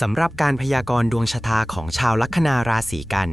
สำหรับการพยากรณ์ดวงชะตาของชาวลัคนาราศีกัน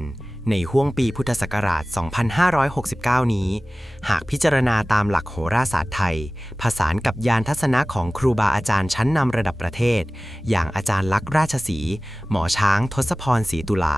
ในห้วงปีพุทธศักราช 2569 นี้ หากพิจารณาตามหลักโหราศาสตร์ไทย ผสานกับยานทัศนะของครูบาอาจารย์ชั้นนำระดับประเทศ อย่างอาจารย์ลักษณ์ราชสีห์หมอช้างทศพรศรีตุลา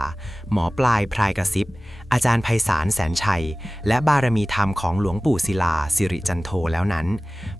หมอปลายพรายกระซิบ อาจารย์ไพศาลแสนชัย และบารมีธรรมของหลวงปู่ศิลา สิริจันโทแล้วนั้น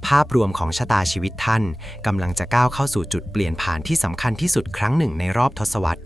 ภาพรวมของชะตาชีวิตท่านกำลังจะก้าวเข้าสู่จุดเปลี่ยนผ่านที่สำคัญที่สุดครั้งหนึ่งในรอบทศวรรษ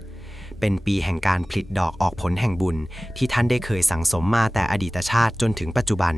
เป็นปีแห่งการผลิตดอกออกผลแห่งบุญ ที่ท่านได้เคยสั่งสมมาแต่อดีตชาติจนถึงปัจจุบัน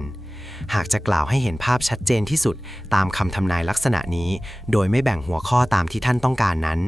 หากจะกล่าวให้เห็นภาพชัดเจนที่สุดตามคำทำนายลักษณะนี้ โดยไม่แบ่งหัวข้อตามที่ท่านต้องการนั้น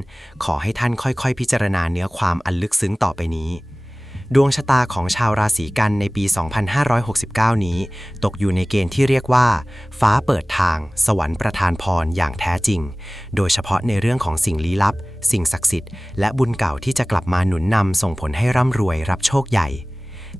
ขอให้ท่านค่อยๆ พิจารณาเนื้อความอันลึกซึ้งต่อไปนี้ ดวงชะตาของชาวราศีกันในปี 2569 นี้ ตกอยู่ในเกณฑ์ที่เรียกว่า ฟ้าเปิดทาง สวรรค์ประทานพรอย่างแท้จริง โดยเฉพาะในเรื่องของสิ่งลี้ลับ สิ่งศักดิ์สิทธิ์ และบุญเก่าที่จะกลับมาหนุนนำส่งผลให้ร่ำรวยรับโชคใหญ่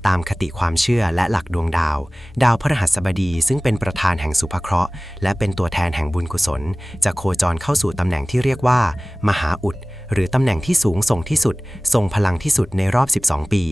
ตามคติความเชื่อและหลักดวงดาว ดาวพฤหัสบดีซึ่งเป็นประธานแห่งสุภเคราะห์ และเป็นตัวแทนแห่งบุญกุศล จะโคจรเข้าสู่ตำแหน่งที่เรียกว่า มหาอุด หรือตำแหน่งที่สูงส่งที่สุด ทรงพลังที่สุดในรอบ 12 ปี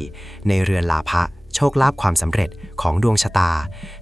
ในเรือนลาภะโชคลาภความสำเร็จของดวงชะตา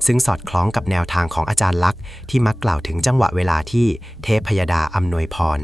ซึ่งสอดคล้องกับแนวทางของอาจารย์ลักษ์ที่มักกล่าวถึงจังหวะเวลาที่เทพยดาอำนวยพร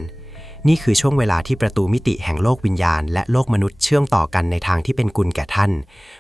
นี่คือช่วงเวลาที่ประตูมิติแห่งโลกวิญญาณ และโลกมนุษย์เชื่อมต่อกันในทางที่เป็นกุลแก่ท่าน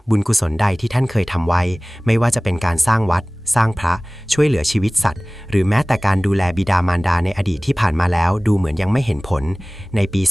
บุญกุศลใดที่ท่านเคยทำไว้ ไม่ว่าจะเป็นการสร้างวัด สร้างพระ ช่วยเหลือชีวิตสัตว์ หรือแม้แต่การดูแลบิดามารดาในอดีตที่ผ่านมาแล้ว ดูเหมือนยังไม่เห็นผล ในปี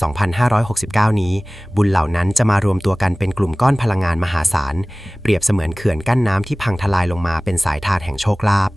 2569 นี้ บุญเหล่านั้นจะมารวมตัวกันเป็นกลุ่มก้อนพลังงานมหาศาล เปรียบเสมือนเขื่อนกั้นน้ำที่พังทลายลงมาเป็นสายทานแห่งโชคลาภ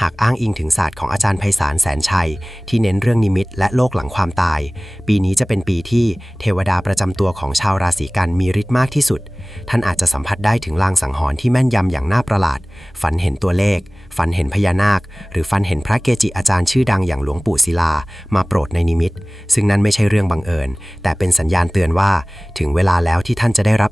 หากอ้างอิงถึงศาสตร์ของอาจารย์ไพศาลแสนชัย ที่เน้นเรื่องนิมิตและโลกหลังความตาย ปีนี้จะเป็นปีที่เทวดาประจำตัวของชาวราศีกันมีฤทธิ์มากที่สุด ท่านอาจจะสัมผัสได้ถึงลางสังหรณ์ที่แม่นยำอย่างน่าประหลาด ฝันเห็นตัวเลข ฝันเห็นพญานาค หรือฝันเห็นพระเกจิอาจารย์ชื่อดังอย่างหลวงปู่ศิลา มาโปรดในนิมิต ซึ่งนั่นไม่ใช่เรื่องบังเอิญ แต่เป็นสัญญาณเตือนว่า ถึงเวลาแล้วที่ท่านจะได้รับ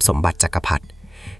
สมบัติจักรพรรดิ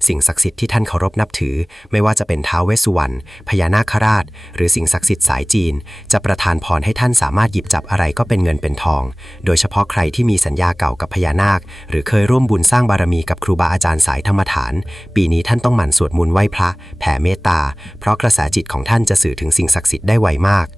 สิ่งศักดิ์สิทธิ์ที่ท่านเคารพนับถือ ไม่ว่าจะเป็นท้าวเวสสุวรรณพญานาคราช หรือสิ่งศักดิ์สิทธิ์สายจีน จะประทานพรให้ท่านสามารถหยิบจับอะไรก็เป็นเงินเป็นทอง โดยเฉพาะใครที่มีสัญญาเก่ากับพญานาค หรือเคยร่วมบุญสร้างบารมีกับครูบาอาจารย์สายธรรมฐาน ปีนี้ท่านต้องหมั่นสวดมนต์ไหว้พระ แผ่เมตตา เพราะกระแสจิตของท่านจะสื่อถึงสิ่งศักดิ์สิทธิ์ได้ไวมาก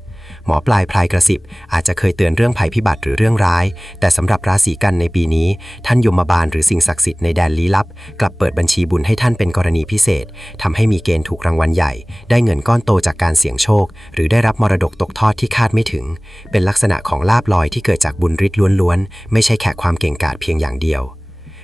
หมอปลายพลายกระสิบ อาจจะเคยเตือนเรื่องภัยพิบัติหรือเรื่องร้าย แต่สำหรับราศีกันในปีนี้ ท่านยมบาลหรือสิ่งศักดิ์สิทธิ์ในแดนลี้ลับ กลับเปิดบัญชีบุญให้ท่านเป็นกรณีพิเศษทำให้มีเกณฑ์ถูกรางวัลใหญ่ ได้เงินก้อนโตจากการเสี่ยงโชค หรือได้รับมรดกตกทอดที่คาดไม่ถึง เป็นลักษณะของลาบลอยที่เกิดจากบุญฤทธิ์ล้วนๆไม่ใช่แค่ความเก่งกาจเพียงอย่างเดียว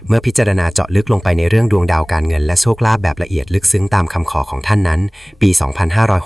เมื่อพิจารณาเจาะลึกลงไปในเรื่องดวงดาวการเงินและโชคลาภแบบละเอียดลึกซึ้งตามคำขอของท่านนั้น ปี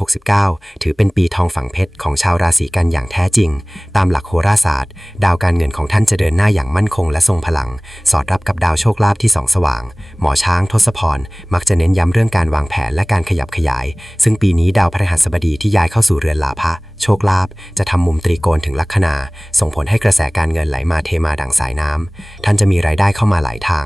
2569 ถือเป็นปีทองฝังเพชรของชาวราศีกันอย่างแท้จริง ตามหลักโหราศาสตร์ ดาวการเงินของท่านจะเดินหน้าอย่างมั่นคงและทรงพลัง สอดรับกับดาวโชคลาภที่สองสว่าง หมอช้างทศพร มักจะเน้นย้ำเรื่องการวางแผนและการขยับขยาย ซึ่งปีนี้ดาวพฤหัสบดีที่ย้ายเข้าสู่เรือนลาภะโชคลาภจะทำมุมตรีโกณถึงลัคนา ส่งผลให้กระแสการเงินไหลมาเทมาดังสายน้ำ ท่านจะมีรายได้เข้ามาหลายทาง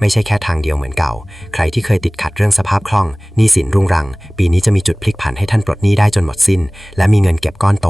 ไม่ใช่แค่ทางเดียวเหมือนเก่า ใครที่เคยติดขัดเรื่องสภาพคล่องหนี้สินรุ่งรัง ปีนี้จะมีจุดพลิกผันให้ท่านปลดหนี้ได้จนหมดสิ้น และมีเงินเก็บก้อนโต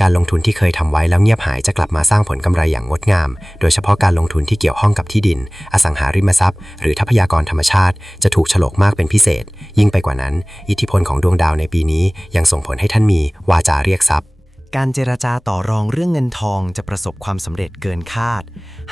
การลงทุนที่เคยทำไว้แล้วเงียบหายจะกลับมาสร้างผลกำไรอย่างงดงาม โดยเฉพาะการลงทุนที่เกี่ยวข้องกับที่ดิน อสังหาริมทรัพย์ หรือทรัพยากรธรรมชาติ จะถูกฉลกมากเป็นพิเศษ ยิ่งไปกว่านั้น อิทธิพลของดวงดาวในปีนี้ยังส่งผลให้ท่านมีวาจาเรียกทรัพย์ การเจรจาต่อรองเรื่องเงินทองจะประสบความสำเร็จเกินคาด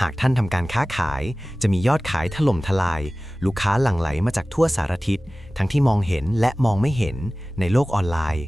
หากท่านทำการค้าขาย จะมียอดขายถล่มทลาย ลูกค้าหลั่งไหลมาจากทั่วสารทิศ ทั้งที่มองเห็นและมองไม่เห็นในโลกออนไลน์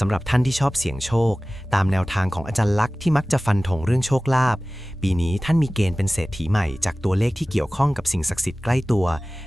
สำหรับท่านที่ชอบเสี่ยงโชค ตามแนวทางของอาจารย์ลักษ์ที่มักจะฟันธงเรื่องโชคลาภปีนี้ท่านมีเกณฑ์เป็นเศรษฐีใหม่จากตัวเลขที่เกี่ยวข้องกับสิ่งศักดิ์สิทธิ์ใกล้ตัว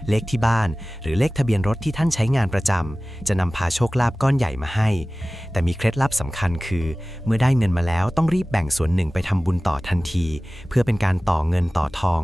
เลขที่บ้าน หรือเลขทะเบียนรถที่ท่านใช้งานประจำจะนำพาโชคลาภก้อนใหญ่มาให้ แต่มีเคล็ดลับสำคัญคือ เมื่อได้เงินมาแล้วต้องรีบแบ่งส่วนหนึ่งไปทำบุญต่อทันที เพื่อเป็นการต่อเงินต่อทอง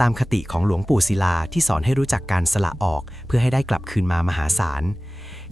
ตามคติของหลวงปู่ศิลาที่สอนให้รู้จักการสละออก เพื่อให้ได้กลับคืนมามหาศาล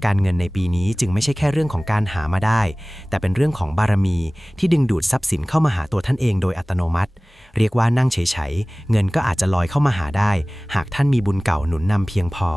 การเงินในปีนี้จึงไม่ใช่แค่เรื่องของการหามาได้ แต่เป็นเรื่องของบารมีที่ดึงดูดทรัพย์สินเข้ามาหาตัวท่านเองโดยอัตโนมัติ เรียกว่านั่งเฉยๆ เงินก็อาจจะลอยเข้ามาหาได้ หากท่านมีบุญเก่าหนุนนำเพียงพอ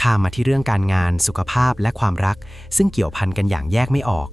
ข้ามมาที่เรื่องการงานสุขภาพและความรัก ซึ่งเกี่ยวพันกันอย่างแยกไม่ออก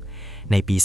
ในปี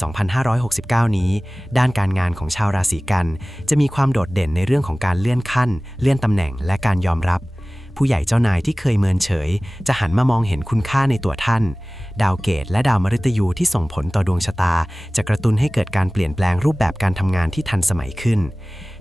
2569 นี้ ด้านการงานของชาวราศีกัน จะมีความโดดเด่นในเรื่องของการเลื่อนขั้น เลื่อนตำแหน่งและการยอมรับ ผู้ใหญ่เจ้านายที่เคยเมินเฉย จะหันมามองเห็นคุณค่าในตัวท่าน ดาวเกตและดาวมฤตยูที่ส่งผลต่อดวงชะตา จะกระตุ้นให้เกิดการเปลี่ยนแปลงรูปแบบการทำงานที่ทันสมัยขึ้น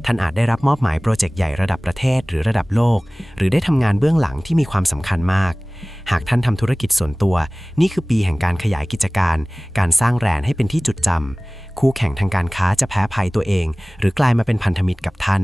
ท่านอาจได้รับมอบหมายโปรเจกต์ใหญ่ระดับประเทศหรือระดับโลก หรือได้ทำงานเบื้องหลังที่มีความสำคัญมาก หากท่านทำธุรกิจส่วนตัว นี่คือปีแห่งการขยายกิจการ การสร้างแบรนด์ให้เป็นที่จุดจำคู่แข่งทางการค้าจะแพ้ภัยตัวเอง หรือกลายมาเป็นพันธมิตรกับท่าน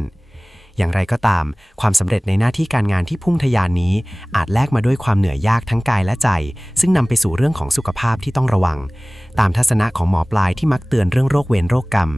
อย่างไรก็ตาม ความสำเร็จในหน้าที่การงานที่พุ่งทะยานนี้ อาจแลกมาด้วยความเหนื่อยยากทั้งกายและใจ ซึ่งนำไปสู่เรื่องของสุขภาพที่ต้องระวัง ตามทัศนะของหมอปลายที่มักเตือนเรื่องโรคเวรโรคกรรม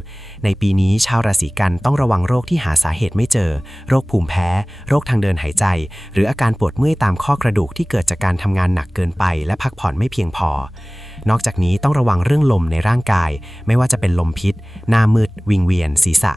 ในปีนี้ชาวราศีกันต้องระวังโรคที่หาสาเหตุไม่เจอ โรคภูมิแพ้ โรคทางเดินหายใจ หรืออาการปวดเมื่อยตามข้อกระดูกที่เกิดจากการทำงานหนักเกินไป และพักผ่อนไม่เพียงพอนอกจากนี้ต้องระวังเรื่องลมในร่างกาย ไม่ว่าจะเป็นลมพิษ หน้ามืด วิงเวียน ศีรษะ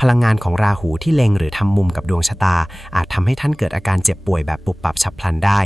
พลังงานของราหูที่เล็งหรือทำมุมกับดวงชะตา อาจทำให้ท่านเกิดอาการเจ็บป่วยแบบปุบปับฉับพลันได้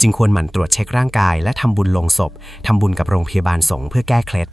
จึงควรหมั่นตรวจเช็คร่างกาย และทำบุญลงศพทำบุญกับโรงพยาบาลสงฆ์เพื่อแก้เคล็ด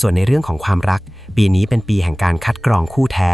ส่วนในเรื่องของความรัก ปีนี้เป็นปีแห่งการคัดกรองคู่แท้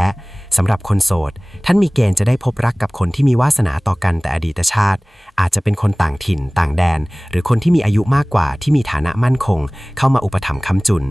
สำหรับคนโสด ท่านมีเกณฑ์จะได้พบรักกับคนที่มีวาสนาต่อกันแต่อดีตชาติ อาจจะเป็นคนต่างถิ่น ต่างแดน หรือคนที่มีอายุมากกว่าที่มีฐานะมั่นคง เข้ามาอุปถัมภ์ค้ำจุน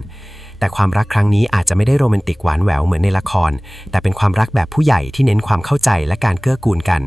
แต่ความรักครั้งนี้อาจจะไม่ได้โรแมนติกหวานแหววเหมือนในละคร แต่เป็นความรักแบบผู้ใหญ่ที่เน้นความเข้าใจและการเกื้อกูลกัน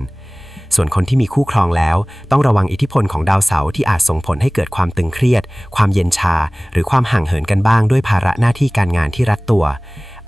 ส่วนคนที่มีคู่ครองแล้ว ต้องระวังอิทธิพลของดาวเสาร์ที่อาจส่งผลให้เกิดความตึงเครียด ความเย็นชา หรือความห่างเหินกันบ้างด้วยภาระหน้าที่การงานที่รัดตัว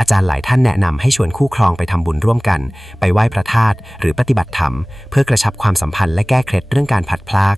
อาจารย์หลายท่านแนะนำให้ชวนคู่ครองไปทำบุญร่วมกัน ไปไหว้พระธาตุหรือปฏิบัติธรรม เพื่อกระชับความสัมพันธ์และแก้เคล็ดเรื่องการผัดพราก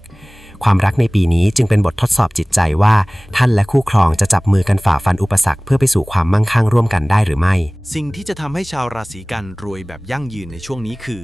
ความรักในปีนี้จึงเป็นบททดสอบจิตใจว่า ท่านและคู่ครองจะจับมือกันฝ่าฟันอุปสรรคเพื่อไปสู่ความมั่งคั่งร่วมกันได้หรือไม่ สิ่งที่จะทำให้ชาวราศีกันรวยแบบยั่งยืนในช่วงนี้คือ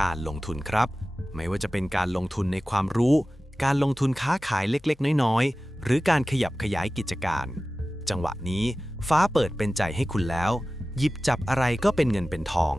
การลงทุนครับ ไม่ว่าจะเป็นการลงทุนในความรู้ การลงทุนค้าขายเล็กๆ น้อยๆ หรือการขยับขยายกิจการ จังหวะนี้ฟ้าเปิดเป็นใจให้คุณแล้ว หยิบจับอะไรก็เป็นเงินเป็นทอง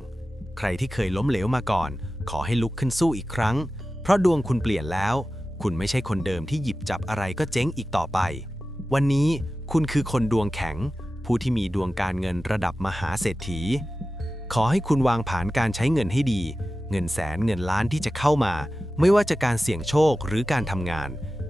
ใครที่เคยล้มเหลวมาก่อน ขอให้ลุกขึ้นสู้อีกครั้ง เพราะดวงคุณเปลี่ยนแล้ว คุณไม่ใช่คนเดิมที่หยิบจับอะไรก็เจ๊งอีกต่อไป วันนี้คุณคือคนดวงแข็ง ผู้ที่มีดวงการเงินระดับมหาเศรษฐี ขอให้คุณวางผานการใช้เงินให้ดี เงินแสนเงินล้านที่จะเข้ามา ไม่ว่าจะการเสี่ยงโชคหรือการทำงาน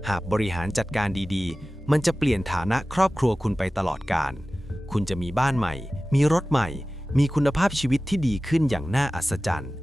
หากบริหารจัดการดีๆ มันจะเปลี่ยนฐานะครอบครัวคุณไปตลอดกาลคุณจะมีบ้านใหม่ มีรถใหม่ มีคุณภาพชีวิตที่ดีขึ้นอย่างน่าอัศจรรย์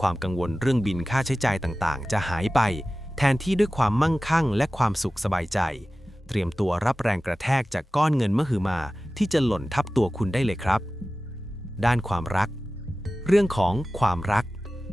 ความกังวลเรื่องบินค่าใช้จ่ายต่างๆ จะหายไป แทนที่ด้วยความมั่งคั่งและความสุขสบายใจ เตรียมตัวรับแรงกระแทกจากก้อนเงินมหึมาที่จะหล่นทับตัวคุณได้เลยครับ ด้านความรัก เรื่องของความรัก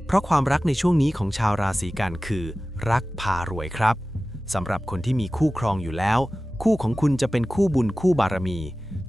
เพราะความรักในช่วงนี้ของชาวราศีกันคือ รักพารวยครับสำหรับคนที่มีคู่ครองอยู่แล้ว คู่ของคุณจะเป็นคู่บุญคู่บารมี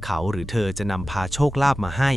เขาหรือเธอจะนำพาโชคลาภมาให้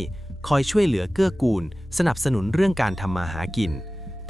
คอยช่วยเหลือเกื้อกูล สนับสนุนเรื่องการทำมาหากิน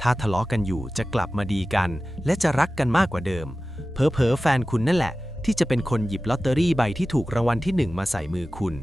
ถ้าทะเลาะกันอยู่จะกลับมาดีกัน และจะรักกันมากกว่าเดิมเผลอแฟนคุณนั่นแหละ ที่จะเป็นคนหยิบลอตเตอรี่ใบที่ถูกรางวัลที่หนึ่งมาใส่มือคุณ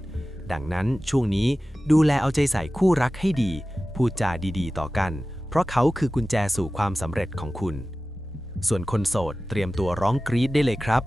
ดังนั้นช่วงนี้ดูแลเอาใจใส่คู่รักให้ดี พูดจาดีๆ ต่อกัน เพราะเขาคือกุญแจสู่ความสำเร็จของคุณ ส่วนคนโสดเตรียมตัวร้องกรี๊ดได้เลยครับ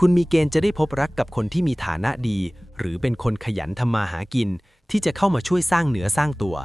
คุณมีเกณฑ์จะได้พบรักกับคนที่มีฐานะดี หรือเป็นคนขยันทำมาหากิน ที่จะเข้ามาช่วยสร้างเหนือสร้างตัว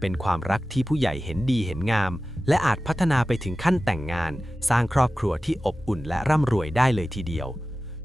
เป็นความรักที่ผู้ใหญ่เห็นดีเห็นงาม และอาจพัฒนาไปถึงขั้นแต่งงาน สร้างครอบครัวที่อบอุ่นและร่ำรวยได้เลยทีเดียว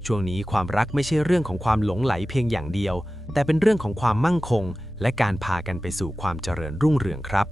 ช่วงนี้ความรักไม่ใช่เรื่องของความหลงไหลเพียงอย่างเดียว แต่เป็นเรื่องของความมั่งคง และการพากันไปสู่ความเจริญรุ่งเรืองครับ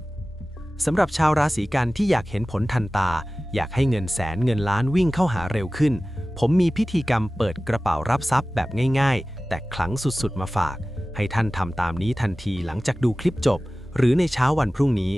สำหรับชาวราศีกันที่อยากเห็นผลทันตา อยากให้เงินแสนเงินล้านวิ่งเข้าหาเร็วขึ้น ผมมีพิธีกรรมเปิดกระเป๋ารับทรัพย์แบบง่าย ๆ แต่ขลังสุดๆมาฝาก ให้ท่านทำตามนี้ทันทีหลังจากดูคลิปจบ หรือในเช้าวันพรุ่งนี้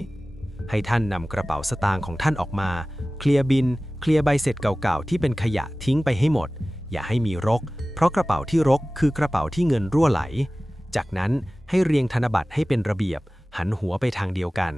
ให้ท่านนำกระเป๋าสตางค์ของท่านออกมา เคลียร์บิน เคลียร์ใบเสร็จเก่าๆ ที่เป็นขยะทิ้งไปให้หมด อย่าให้มีรก เพราะกระเป๋าที่รกคือกระเป๋าที่เงินรั่วไหล จากนั้นให้เรียงธนบัตรให้เป็นระเบียบ หันหัวไปทางเดียวกัน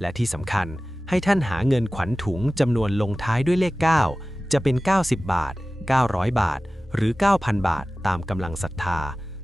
และที่สำคัญให้ท่านหาเงินขวัญถุงจำนวนลงท้ายด้วยเลข 9 จะเป็น 90 บาท 900 บาท หรือ 9,000 บาทตามกำลังศรัทธา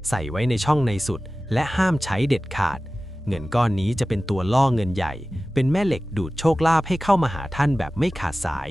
ใส่ไว้ในช่องในสุด และห้ามใช้เด็ดขาด เงินก้อนนี้จะเป็นตัวล่อเงินใหญ่ เป็นแม่เหล็กดูดโชคลาภให้เข้ามาหาท่านแบบไม่ขาดสาย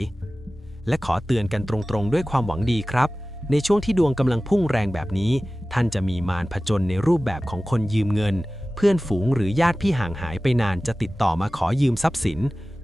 และขอเตือนกันตรงๆ ด้วยความหวังดีครับ ในช่วงที่ดวงกำลังพุ่งแรงแบบนี้ ท่านจะมีมารผจญในรูปแบบของคนยืมเงิน เพื่อนฝูงหรือญาติพี่ห่างหายไปนานจะติดต่อมาขอยืมทรัพย์สิน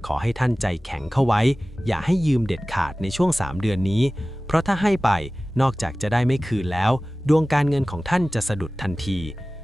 ขอให้ท่านใจแข็งเข้าไว้ อย่าให้ยืมเด็ดขาดในช่วง 3 เดือนนี้ เพราะถ้าให้ไปนอกจากจะได้ไม่คืนแล้ว ดวงการเงินของท่านจะสะดุดทันที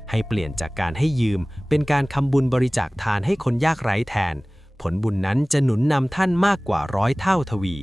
ให้เปลี่ยนจากการให้ยืม เป็นการทำบุญบริจาคทานให้คนยากไร้แทน ผลบุญนั้นจะหนุนนำท่านมากกว่าร้อยเท่าทวี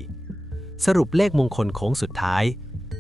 สรุปเลขมงคลโค้งสุดท้าย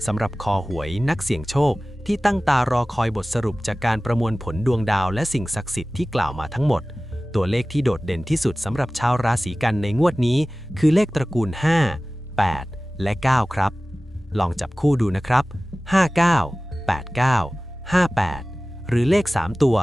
สำหรับคอหวยนักเสี่ยงโชค ที่ตั้งตารอคอยบทสรุปจากการประมวลผลดวงดาวและสิ่งศักดิ์สิทธิ์ที่กล่าวมาทั้งหมด ตัวเลขที่โดดเด่นที่สุดสำหรับชาวราศีกันในงวดนี้ คือเลขตระกูล 5 8 และ 9 ครับ ลองจับคู่ดูนะครับ 59 89 58 หรือเลข 3 ตัว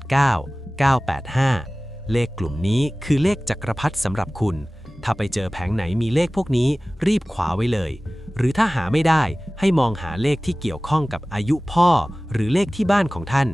589 985 เลขกลุ่มนี้คือเลขจักรพรรดิสำหรับคุณ ถ้าไปเจอแผงไหนมีเลขพวกนี้รีบขวาไว้เลย หรือถ้าหาไม่ได้ให้มองหาเลขที่เกี่ยวข้องกับอายุพ่อ หรือเลขที่บ้านของท่าน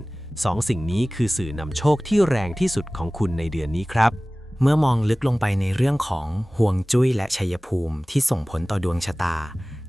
สองสิ่งนี้คือสื่อนำโชคที่แรงที่สุดของคุณในเดือนนี้ครับ เมื่อมองลึกลงไปในเรื่องของห่วงจุ้ยและชัยภูมิที่ส่งผลต่อดวงชะตา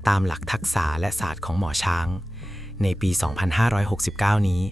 ตามหลักทักษะและศาสตร์ของหมอช้าง ในปี 2569 นี้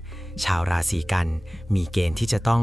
ชาวราศีกันมีเกณฑ์ที่จะต้อง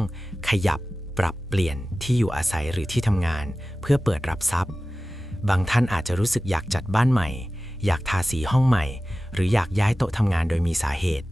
ขยับปรับเปลี่ยนที่อยู่อาศัยหรือที่ทำงาน เพื่อเปิดรับทรัพย์ บางท่านอาจจะรู้สึกอยากจัดบ้านใหม่ อยากทาสีห้องใหม่ หรืออยากย้ายโต๊ะทำงานโดยมีสาเหตุ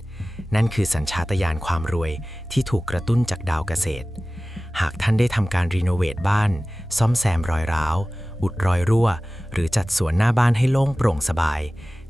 นั่นคือสัญชาตญาณความรวยที่ถูกกระตุ้นจากดาวเกษตร หากท่านได้ทำการรีโนเวทบ้าน ซ่อมแซมรอยร้าวอุดรอยรั่ว หรือจัดสวนหน้าบ้านให้โล่งโปร่งสบาย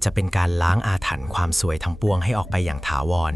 จะเป็นการล้างอาถรรพ์ความสวยทั้งปวงให้ออกไปอย่างถาวร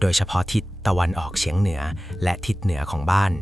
โดยเฉพาะทิศตะวันออกเฉียงเหนือและทิศเหนือของบ้าน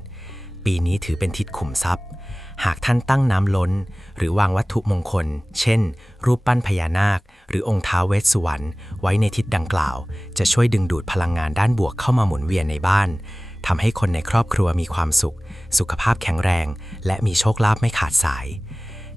ปีนี้ถือเป็นทิศขุมทรัพย์ หากท่านตั้งน้ำล้น หรือวางวัตถุมงคล เช่น รูปปั้นพญานาค หรือองค์ท้าเวสสุวรรณไว้ในทิศดังกล่าว จะช่วยดึงดูดพลังงานด้านบวกเข้ามาหมุนเวียนในบ้านทำให้คนในครอบครัวมีความสุข สุขภาพแข็งแรง และมีโชคลาภไม่ขาดสาย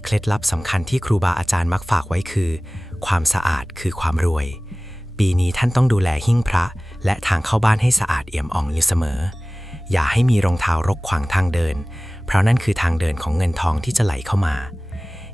เคล็ดลับสำคัญที่ครูบาอาจารย์มักฝากไว้คือ ความสะอาดคือความรวย ปีนี้ท่านต้องดูแลหิ้งพระ และทางเข้าบ้านให้สะอาดเอี่ยมอ่องอยู่เสมอ อย่าให้มีรองเท้ารกขวางทางเดิน เพราะนั่นคือทางเดินของเงินทองที่จะไหลเข้ามา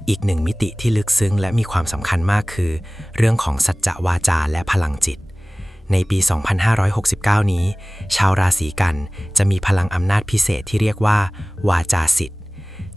อีกหนึ่งมิติที่ลึกซึ้งและมีความสำคัญมากคือ เรื่องของสัจจะวาจาและพลังจิตในปี 2569 นี้ ชาวราศีกันจะมีพลังอำนาจพิเศษที่เรียกว่า วาจาสิทธิ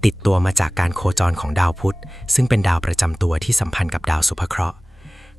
ติดตัวมาจากการโคจรของดาวพุธ ซึ่งเป็นดาวประจำตัวที่สัมพันธ์กับดาวสุภเคราะห์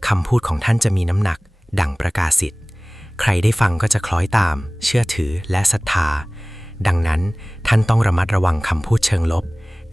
คำพูดของท่านจะมีน้ำหนัก ดังประกาศสิทธิ์ ใครได้ฟังก็จะคล้อยตาม เชื่อถือและศรัทธา ดังนั้นท่านต้องระมัดระวังคำพูดเชิงลบ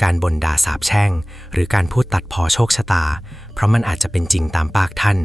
การบ่นด่าสาบแช่ง หรือการพูดตัดพอโชคชะตา เพราะมันอาจจะเป็นจริงตามปากท่าน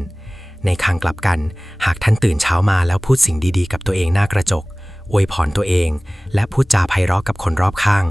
ในทางกลับกัน หากท่านตื่นเช้ามาแล้วพูดสิ่งดีๆ กับตัวเองหน้ากระจก อวยพรตัวเอง และพูดจาไพเราะกับคนรอบข้าง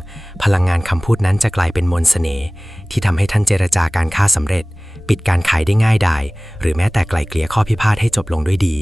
พลังงานคำพูดนั้นจะกลายเป็นมนต์เสน่ห์ที่ทำให้ท่านเจรจาการค้าสำเร็จ ปิดการขายได้ง่ายดายหรือแม้แต่ไกลเกลี่ยข้อพิพาทให้จบลงด้วยดี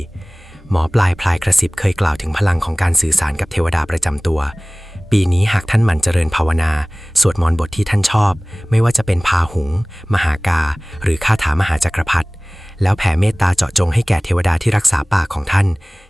หมอปลายพลายกระซิบเคยกล่าวถึงพลังของการสื่อสารกับเทวดาประจำตัว ปีนี้หากท่านหมั่นเจริญภาวนา สวดมนต์บทที่ท่านชอบ ไม่ว่าจะเป็นพาหุง มหากา หรือคาถามหาจักรพรรดิ แล้วแผ่เมตตาเจาะจงให้แก่เทวดาที่รักษาปากของท่าน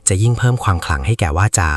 จะยิ่งเพิ่มความขลังให้แก่ว่าจา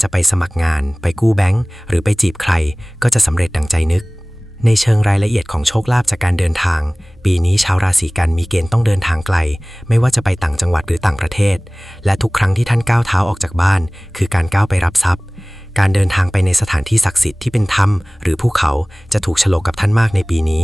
จะไปสมัครงาน ไปกู้แบงก์หรือไปจีบใคร ก็จะสำเร็จดังใจนึก ในเชิงรายละเอียดของโชคลาภจากการเดินทาง ปีนี้ชาวราศีกันมีเกณฑ์ต้องเดินทางไกล ไม่ว่าจะไปต่างจังหวัดหรือต่างประเทศ และทุกครั้งที่ท่านก้าวเท้าออกจากบ้าน คือการก้าวไปรับทรัพย์ การเดินทางไปในสถานที่ศักดิ์สิทธิ์ที่เป็นถ้ำหรือภูเขาจะถูกฉลกกับท่านมากในปีนี้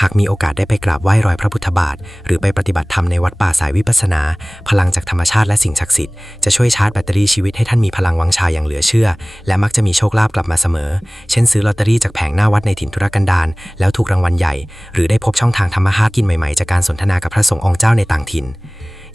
หากมีโอกาสได้ไปกราบไหว้รอยพระพุทธบาท หรือไปปฏิบัติธรรมในวัดป่าสายวิปัสนา พลังจากธรรมชาติและสิ่งศักดิ์สิทธิ์จะช่วยชาร์จแบตเตอรี่ชีวิตให้ท่านมีพลังวังชาอย่างเหลือเชื่อ และมักจะมีโชคลาภกลับมาเสมอ เช่นซื้อลอตเตอรี่จากแผงหน้าวัดในถิ่นธุรกันดารแล้วถูกรางวัลใหญ่ หรือได้พบช่องทางทำมาหากินใหม่ๆจากการสนทนากับพระสงฆ์องค์เจ้าในต่างถิ่น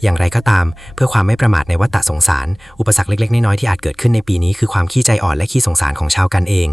อย่างไรก็ตาม เพื่อความไม่ประมาทในวัฏฏะสงสาร อุปสรรคเล็กๆน้อยๆที่อาจเกิดขึ้นในปีนี้คือความขี้ใจอ่อนและขี้สงสารของชาวกันเอง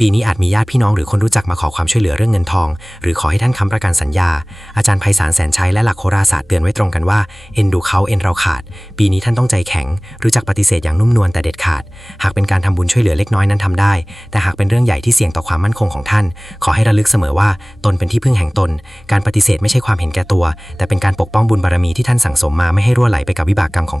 ปีนี้อาจมีญาติพี่น้องหรือคนรู้จักมาขอความช่วยเหลือเรื่องเงินทอง หรือขอให้ท่านค้ำประกันสัญญา อาจารย์ไพศาลแสนชัยและหลักโหราศาสตร์เตือนไว้ตรงกันว่าเอ็นดูเขาเอ็นเราขาด ปีนี้ท่านต้องใจแข็ง รู้จักปฏิเสธอย่างนุ่มนวลแต่เด็ดขาด หากเป็นการทำบุญช่วยเหลือเล็กน้อยนั้นทำได้ แต่หากเป็นเรื่องใหญ่ที่เสี่ยงต่อความมั่นคงของท่าน ขอให้ระลึกเสมอว่าตนเป็นที่พึ่งแห่งตน การปฏิเสธไม่ใช่ความเห็นแก่ตัว แต่เป็นการปกป้องบุญบารมีที่ท่านสั่งสมมาไม่ให้รั่วไหลไปกับวิบากกรรมของ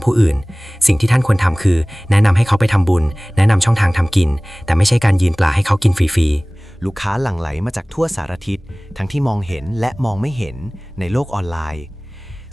ผู้อื่น สิ่งที่ท่านควรทำคือ แนะนำให้เขาไปทำบุญ แนะนำช่องทางทำกิน แต่ไม่ใช่การยืนปลาให้เขากินฟรีๆลูกค้าหลั่งไหลมาจากทั่วสารทิศทั้งที่มองเห็นและมองไม่เห็นในโลกออนไลน์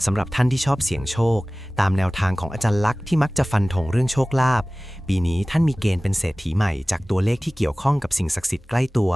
สำหรับท่านที่ชอบเสี่ยงโชค ตามแนวทางของอาจารย์ลักษ์ที่มักจะฟันธงเรื่องโชคลาภปีนี้ท่านมีเกณฑ์เป็นเศรษฐีใหม่จากตัวเลขที่เกี่ยวข้องกับสิ่งศักดิ์สิทธิ์ใกล้ตัว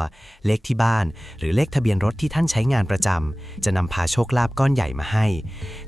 เลขที่บ้าน หรือเลขทะเบียนรถที่ท่านใช้งานประจำจะนำพาโชคลาภก้อนใหญ่มาให้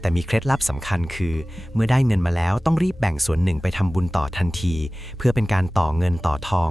แต่มีเคล็ดลับสำคัญคือ เมื่อได้เงินมาแล้วต้องรีบแบ่งส่วนหนึ่งไปทำบุญต่อทันที เพื่อเป็นการต่อเงินต่อทอง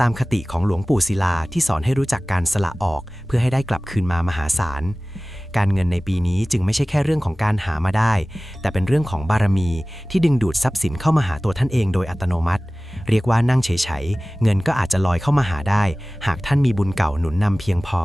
ตามคติของหลวงปู่ศิลาที่สอนให้รู้จักการสละออก เพื่อให้ได้กลับคืนมามหาศาล การเงินในปีนี้จึงไม่ใช่แค่เรื่องของการหามาได้ แต่เป็นเรื่องของบารมีที่ดึงดูดทรัพย์สินเข้ามาหาตัวท่านเองโดยอัตโนมัติ เรียกว่านั่งเฉยๆ เงินก็อาจจะลอยเข้ามาหาได้ หากท่านมีบุญเก่าหนุนนำเพียงพอ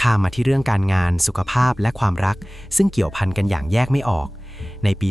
ข้ามมาที่เรื่องการงาน สุขภาพและความรัก ซึ่งเกี่ยวพันกันอย่างแยกไม่ออกในปี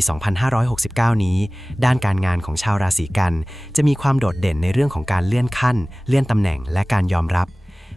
2569 นี้ ด้านการงานของชาวราศีกัน จะมีความโดดเด่นในเรื่องของการเลื่อนขั้น เลื่อนตำแหน่งและการยอมรับ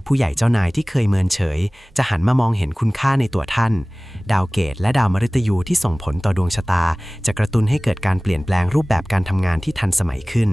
ผู้ใหญ่เจ้านายที่เคยเมินเฉย จะหันมามองเห็นคุณค่าในตัวท่าน ดาวเกตและดาวมฤตยูที่ส่งผลต่อดวงชะตา จะกระตุ้นให้เกิดการเปลี่ยนแปลงรูปแบบการทำงานที่ทันสมัยขึ้น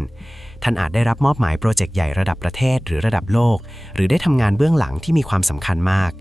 ท่านอาจได้รับมอบหมายโปรเจกต์ใหญ่ระดับประเทศหรือระดับโลก หรือได้ทำงานเบื้องหลังที่มีความสำคัญมาก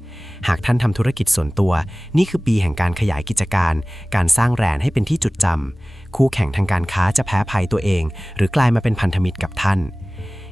หากท่านทำธุรกิจส่วนตัว นี่คือปีแห่งการขยายกิจการ การสร้างแบรนด์ให้เป็นที่จุดจำคู่แข่งทางการค้าจะแพ้ภัยตัวเอง หรือกลายมาเป็นพันธมิตรกับท่าน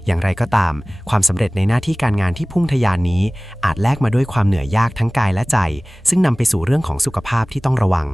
อย่างไรก็ตาม ความสำเร็จในหน้าที่การงานที่พุ่งทะยานนี้ อาจแลกมาด้วยความเหนื่อยยากทั้งกายและใจ ซึ่งนำไปสู่เรื่องของสุขภาพที่ต้องระวัง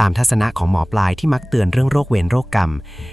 ตามทัศนะของหมอปลายที่มักเตือนเรื่องโรคเวรโรคกรรม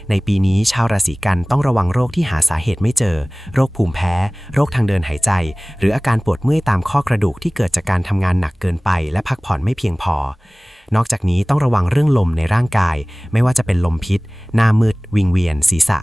ในปีนี้ชาวราศีกันต้องระวังโรคที่หาสาเหตุไม่เจอ โรคภูมิแพ้ โรคทางเดินหายใจ หรืออาการปวดเมื่อยตามข้อกระดูกที่เกิดจากการทำงานหนักเกินไป และพักผ่อนไม่เพียงพอ นอกจากนี้ต้องระวังเรื่องลมในร่างกาย ไม่ว่าจะเป็นลมพิษ หน้ามืด วิงเวียน ศีรษะ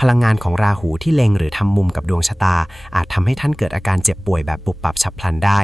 พลังงานของราหูที่เล็งหรือทำมุมกับดวงชะตา อาจทำให้ท่านเกิดอาการเจ็บป่วยแบบปุบปับฉับพลันได้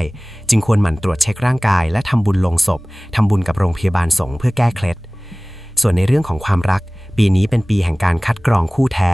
จึงควรหมั่นตรวจเช็คร่างกาย และทำบุญลงศพทำบุญกับโรงพยาบาลสงฆ์เพื่อแก้เคล็ด ส่วนในเรื่องของความรัก ปีนี้เป็นปีแห่งการคัดกรองคู่แท้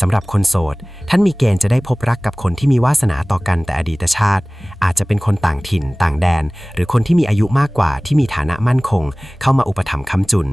สำหรับคนโสด ท่านมีเกณฑ์จะได้พบรักกับคนที่มีวาสนาต่อกันแต่อดีตชาติ อาจจะเป็นคนต่างถิ่น ต่างแดน หรือคนที่มีอายุมากกว่าที่มีฐานะมั่นคง เข้ามาอุปถัมภ์ค้ำจุน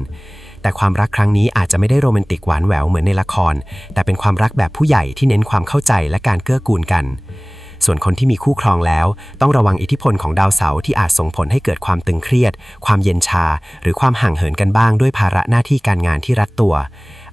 แต่ความรักครั้งนี้อาจจะไม่ได้โรแมนติกหวานแหววเหมือนในละคร แต่เป็นความรักแบบผู้ใหญ่ที่เน้นความเข้าใจและการเกื้อกูลกัน ส่วนคนที่มีคู่ครองแล้ว ต้องระวังอิทธิพลของดาวเสาร์ที่อาจส่งผลให้เกิดความตึงเครียด ความเย็นชา หรือความห่างเหินกันบ้างด้วยภาระหน้าที่การงานที่รัดตัว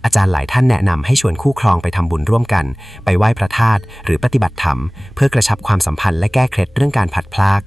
อาจารย์หลายท่านแนะนำให้ชวนคู่ครองไปทำบุญร่วมกัน ไปไหว้พระธาตุหรือปฏิบัติธรรม เพื่อกระชับความสัมพันธ์และแก้เคล็ดเรื่องการผัดพราก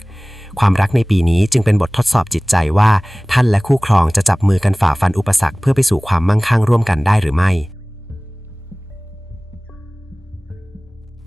ความรักในปีนี้จึงเป็นบททดสอบจิตใจว่า ท่านและคู่ครองจะจับมือกันฝ่าฟันอุปสรรคเพื่อไปสู่ความมั่งคั่งร่วมกันได้หรือไม่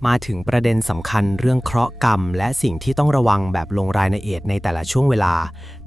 มาถึงประเด็นสำคัญเรื่องเคราะห์กรรม และสิ่งที่ต้องระวังแบบลงรายละเอียดในแต่ละช่วงเวลา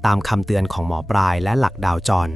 ตามคำเตือนของหมอปลายและหลักดาวจร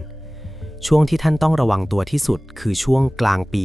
ช่วงที่ท่านต้องระวังตัวที่สุด คือช่วงกลางปี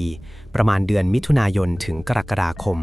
ประมาณเดือนมิถุนายนถึงกรกฎาคม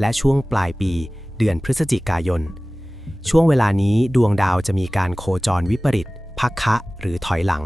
และช่วงปลายปี เดือนพฤศจิกายน ช่วงเวลานี้ดวงดาวจะมีการโคจรวิปริตพักคะหรือถอยหลัง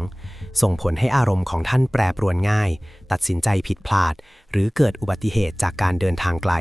ส่งผลให้อารมณ์ของท่านแปรปรวนง่าย ตัดสินใจผิดพลาด หรือเกิดอุบัติเหตุจากการเดินทางไกล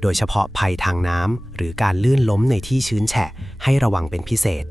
โดยเฉพาะภัยทางน้ำหรือการลื่นล้มในที่ชื้นแฉะ ให้ระวังเป็นพิเศษ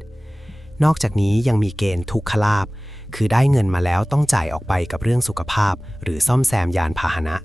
นอกจากนี้ยังมีเกณฑ์ทุกขลาบ คือได้เงินมาแล้วต้องจ่ายออกไปกับเรื่องสุขภาพ หรือซ่อมแซมยานพาหนะ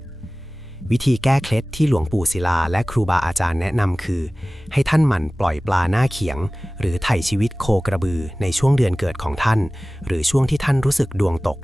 วิธีแก้เคล็ดที่หลวงปู่ศิลาและครูบาอาจารย์แนะนำคือ ให้ท่านหมั่นปล่อยปลาหน้าเขียง หรือไถ่ชีวิตโคกระบือในช่วงเดือนเกิดของท่าน หรือช่วงที่ท่านรู้สึกดวงตก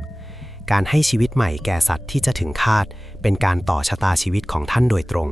การให้ชีวิตใหม่แก่สัตว์ที่จะถึงคาด เป็นการต่อชะตาชีวิตของท่านโดยตรง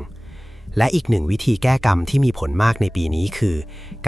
และอีกหนึ่งวิธีแก้กรรมที่มีผลมากในปีนี้คือ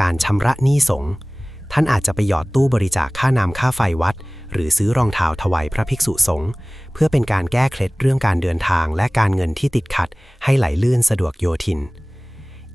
การชำระหนี้สงฆ์ท่านอาจจะไปหยอดตู้บริจาคค่าน้ำค่าไฟวัด หรือซื้อรองเท้าถวายพระภิกษุสงฆ์เพื่อเป็นการแก้เคล็ดเรื่องการเดินทางและการเงินที่ติดขัด ให้ไหลลื่นสะดวกโยทิน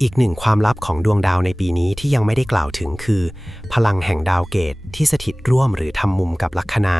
อีกหนึ่งความลับของดวงดาวในปีนี้ที่ยังไม่ได้กล่าวถึงคือ พลังแห่งดาวเกตที่สถิตร่วมหรือทำมุมกับลัคนา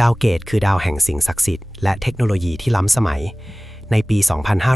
ดาวเกตคือดาวแห่งสิ่งศักดิ์สิทธิ์และเทคโนโลยีที่ล้ำสมัยในปี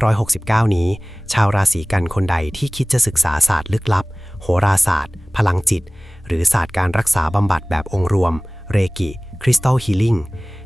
2569 นี้ ชาวราศีกันคนใดที่คิดจะศึกษาศาสตร์ลึกลับ โหราศาสตร์ พลังจิต หรือศาสตร์การรักษาบำบัดแบบองค์รวม เรกิคริสตัลฮีลิ่ง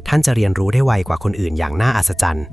ท่านจะเรียนรู้ได้ไวกว่าคนอื่นอย่างน่าอัศจรรย์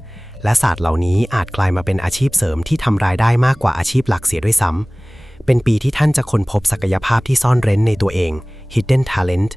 และศาสตร์เหล่านี้อาจกลายมาเป็นอาชีพเสริมที่ทำรายได้มากกว่าอาชีพหลักเสียด้วยซ้ำเป็นปีที่ท่านจะค้นพบศักยภาพที่ซ่อนเร้นในตัวเอง hidden talent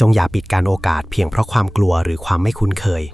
จงอย่าปิดการโอกาสเพียงเพราะความกลัวหรือความไม่คุ้นเคย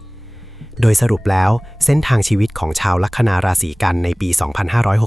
โดยสรุปแล้วเส้นทางชีวิตของชาวลัคนาราศีกันในปี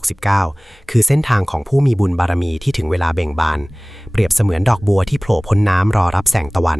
2569 คือเส้นทางของผู้มีบุญบารมีที่ถึงเวลาเบ่งบาน เปรียบเสมือนดอกบัวที่โผล่พ้นน้ำรอรับแสงตะวัน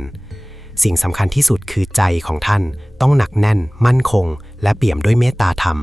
สิ่งสำคัญที่สุดคือใจของท่านต้องหนักแน่น มั่นคง และเปี่ยมด้วยเมตตาธรรม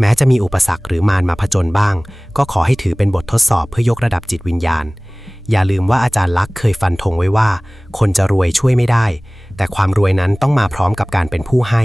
แม้จะมีอุปสรรคหรือมารมาผจญบ้าง ก็ขอให้ถือเป็นบททดสอบเพื่อยกระดับจิตวิญญาณ อย่าลืมว่าอาจารย์ลักษ์เคยฟันธงไว้ว่า คนจะรวยช่วยไม่ได้ แต่ความรวยนั้นต้องมาพร้อมกับการเป็นผู้ให้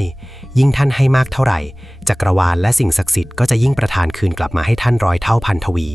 ยิ่งท่านให้มากเท่าไหร่ จักรวาลและสิ่งศักดิ์สิทธิ์ก็จะยิ่งประทานคืนกลับมาให้ท่านร้อยเท่าพันทวี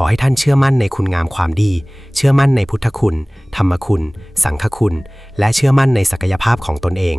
ขอให้ท่านเชื่อมั่นในคุณงามความดี เชื่อมั่นในพุทธคุณ ธรรมคุณ สังฆคุณ และเชื่อมั่นในศักยภาพของตนเอง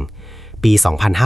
ปี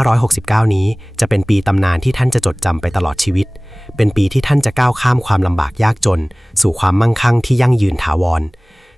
2569 นี้จะเป็นปีตำนานที่ท่านจะจดจำไปตลอดชีวิต เป็นปีที่ท่านจะก้าวข้ามความลำบากยากจน สู่ความมั่งคั่งที่ยั่งยืนถาวร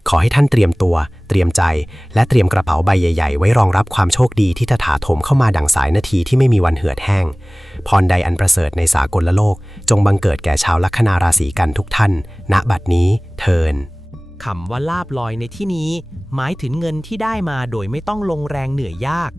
ขอให้ท่านเตรียมตัว เตรียมใจ และเตรียมกระเป๋าใบใหญ่ๆ ไว้รองรับความโชคดีที่จะถาโถมเข้ามาดังสายนาทีที่ไม่มีวันเหือดแห้ง พรใดอันประเสริฐในสากลโลก จงบังเกิดแก่ชาวลัคนาราศีกันทุกท่าน ณ บัดนี้เทินคำว่าลาบลอยในที่นี้ หมายถึงเงินที่ได้มาโดยไม่ต้องลงแรงเหนื่อยยาก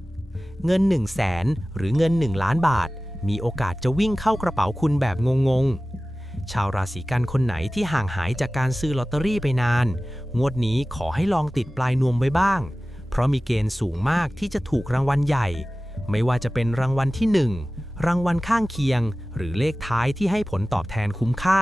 เงิน 1 0 0 0 0แสนหรือเงิน 1 ล้านบาท มีโอกาสจะวิ่งเข้ากระเป๋าคุณแบบงงๆ ชาวราศีกันคนไหนที่ห่างหายจากการซื้อลอตเตอรี่ไปนาน งวดนี้ขอให้ลองติดปลายนวมไว้บ้าง เพราะมีเกณฑ์สูงมากที่จะถูกรางวัลใหญ่ ไม่ว่าจะเป็นรางวัลที่ 1 รางวัลข้างเคียง หรือเลขท้ายที่ให้ผลตอบแทนคุ้มค่า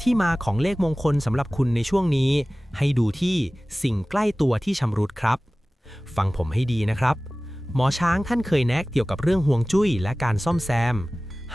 ที่มาของเลขมงคลสำหรับคุณในช่วงนี้ ให้ดูที่สิ่งใกล้ตัวที่ชำรุดครับ ฟังผมให้ดีนะครับ หมอช้างท่านเคยแนะเกี่ยวกับเรื่องห่วงจุ้ยและการซ่อมแซม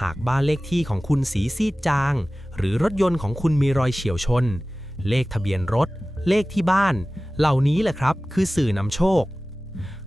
หากบ้านเลขที่ของคุณสีซีดจาง หรือรถยนต์ของคุณมีรอยเฉียวชน เลขทะเบียนรถ เลขที่บ้าน เหล่านี้แหละครับ คือสื่อนำโชค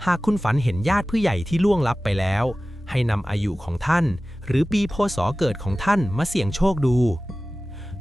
หากคุณฝันเห็นญาติผู้ใหญ่ที่ล่วงลับไปแล้ว ให้นำอายุของท่าน หรือปีพศเกิดของท่านมาเสี่ยงโชคดู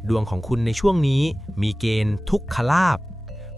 ดวงของคุณในช่วงนี้มีเกณฑ์ทุกขลาบ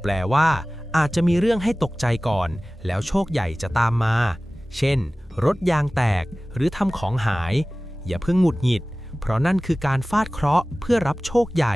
แปลว่า อาจจะมีเรื่องให้ตกใจก่อน แล้วโชคใหญ่จะตามมา เช่น รถยางแตกหรือทำของหาย อย่าเพิ่งหงุดหงิด เพราะนั่นคือการฟาดเคราะห์เพื่อรับโชคใหญ่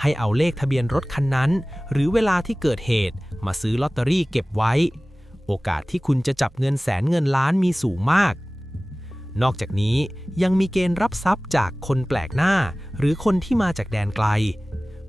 ให้เอาเลขทะเบียนรถคันนั้น หรือเวลาที่เกิดเหตุมาซื้อลอตเตอรี่เก็บไว้ โอกาสที่คุณจะจับเงินแสนเงินล้านมีสูงมาก นอกจากนี้ยังมีเกณฑ์รับทรัพย์จากคนแปลกหน้า หรือคนที่มาจากแดนไกล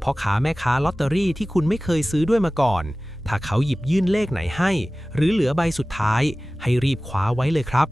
พ่อค้าแม่ค้าลอตเตอรี่ที่คุณไม่เคยซื้อด้วยมาก่อน ถ้าเขาหยิบยื่นเลขไหนให้ หรือเหลือใบสุดท้าย ให้รีบคว้าไว้เลยครับ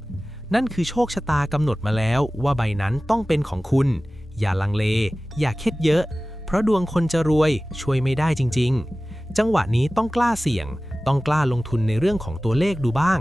นั่นคือโชคชะตากำหนดมาแล้วว่าใบนั้นต้องเป็นของคุณ อย่าลังเล อย่าเค็ดเยอะ เพราะดวงคนจะรวยช่วยไม่ได้จริง ๆ จังหวะนี้ต้องกล้าเสี่ยง ต้องกล้าลงทุนในเรื่องของตัวเลขดูบ้าง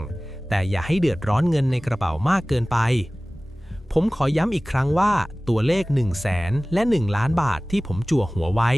แต่อย่าให้เดือดร้อนเงินในกระเป๋ามากเกินไป ผมขอย้ำอีกครั้งว่าตัวเลข 1 0 0 0 0แสนและ 1 ล้านบาทที่ผมจั่วหัวไว้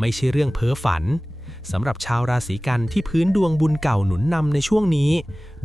ไม่ใช่เรื่องเพ้อฝัน สำหรับชาวราศีกันที่พื้นดวงบุญเก่าหนุนนำในช่วงนี้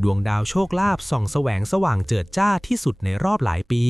ดวงดาวโชคลาภส่องแสวงสว่างเจิดจ้าที่สุดในรอบหลายปี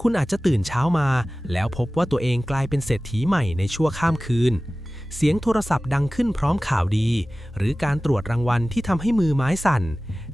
คุณอาจจะตื่นเช้ามา แล้วพบว่าตัวเองกลายเป็นเศรษฐีใหม่ในชั่วข้ามคืน เสียงโทรศัพท์ดังขึ้นพร้อมข่าวดี หรือการตรวจรางวัลที่ทำให้มือไม้สั่น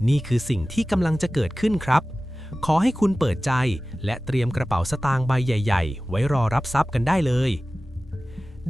นี่คือสิ่งที่กำลังจะเกิดขึ้นครับขอให้คุณเปิดใจ และเตรียมกระเป๋าสตางค์ใบใหญ่ ๆ ไว้รอรับทรัพย์กันได้เลย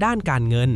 ด้านการเงิน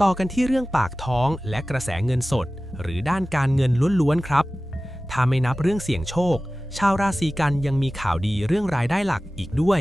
ต่อกันที่เรื่องปากท้องและกระแสเงินสด หรือด้านการเงินล้วนๆครับ ถ้าไม่นับเรื่องเสี่ยงโชค ชาวราศีกันยังมีข่าวดีเรื่องรายได้หลักอีกด้วย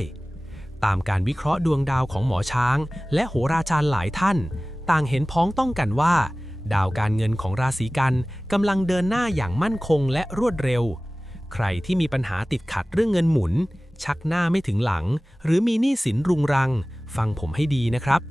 ตามการวิเคราะห์ดวงดาวของหมอช้าง และโหราจารย์หลายท่าน ต่างเห็นพ้องต้องกันว่า ดาวการเงินของราศีกันกำลังเดินหน้าอย่างมั่นคงและรวดเร็ว ใครที่มีปัญหาติดขัดเรื่องเงินหมุน ชักหน้าไม่ถึงหลัง หรือมีหนี้สินรุงรัง ฟังผมให้ดีนะครับ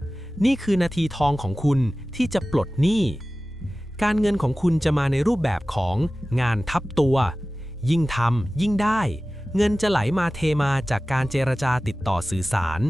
นี่คือนาทีทองของคุณที่จะปลดหนี้ การเงินของคุณจะมาในรูปแบบของงานทับตัว ยิ่งทำยิ่งได้ เงินจะไหลมาเทมาจากการเจรจาติดต่อสื่อสาร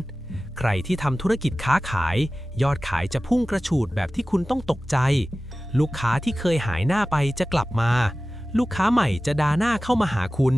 ใครที่ทำธุรกิจค้าขาย ยอดขายจะพุ่งกระฉูดแบบที่คุณต้องตกใจ ลูกค้าที่เคยหายหน้าไปจะกลับมา ลูกค้าใหม่จะดาหน้าเข้ามาหาคุณ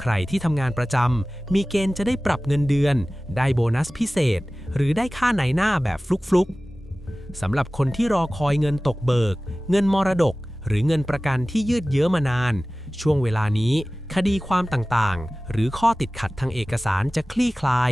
ใครที่ทำงานประจำมีเกณฑ์จะได้ปรับเงินเดือน ได้โบนัสพิเศษ หรือได้ค่าไหนหน้าแบบฟลุกๆสำหรับคนที่รอคอยเงินตกเบิก เงินมรดก หรือเงินประกันที่ยืดเยื้อมานาน ช่วงเวลานี้ คดีความต่างๆ หรือข้อติดขัดทางเอกสารจะคลี่คลาย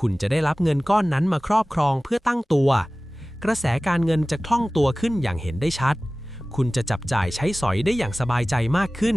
คุณจะได้รับเงินก้อนนั้นมาครอบครองเพื่อตั้งตัว กระแสการเงินจะคล่องตัวขึ้นอย่างเห็นได้ชัด คุณจะจับจ่ายใช้สอยได้อย่างสบายใจมากขึ้น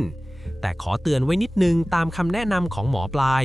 แต่ขอเตือนไว้นิดนึงตามคำแนะนำของหมอปลาย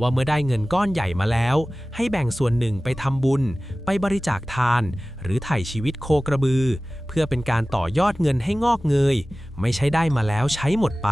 ว่าเมื่อได้เงินก้อนใหญ่มาแล้ว ให้แบ่งส่วนหนึ่งไปทำบุญ ไปบริจาคทาน หรือไถ่ชีวิตโคกระบือ เพื่อเป็นการต่อยอดเงินให้งอกเงย ไม่ใช่ได้มาแล้วใช้หมดไป